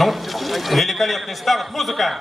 Ну, великолепный старт. Музыка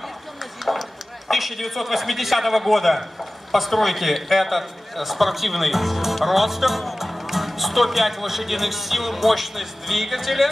1980 года постройки. Этот э, спортивный родстер. 105 лошадиных сил, мощность двигателя.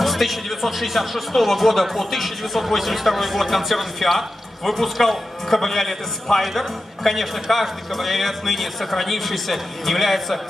С 1966 года по 1982 год концерн Fiat выпускал кабриолеты Spider. Конечно, каждый кабриолет ныне сохранившийся является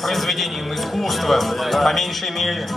произведением искусства, по меньшей мере.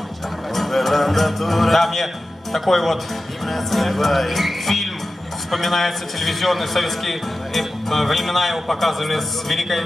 Да, мне такой вот фильм вспоминается телевизионный, советские э, времена его показывали с великой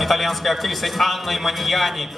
итальянской актрисой Анной Маньяни.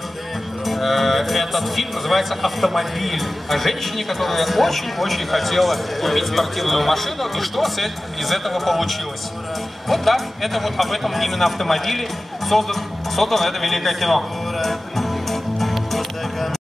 Э, этот фильм называется «Автомобиль» о женщине, которая очень-очень хотела купить спортивную машину, и что из этого получилось. Вот так, это вот об этом именно автомобиле создан, создано это великое кино.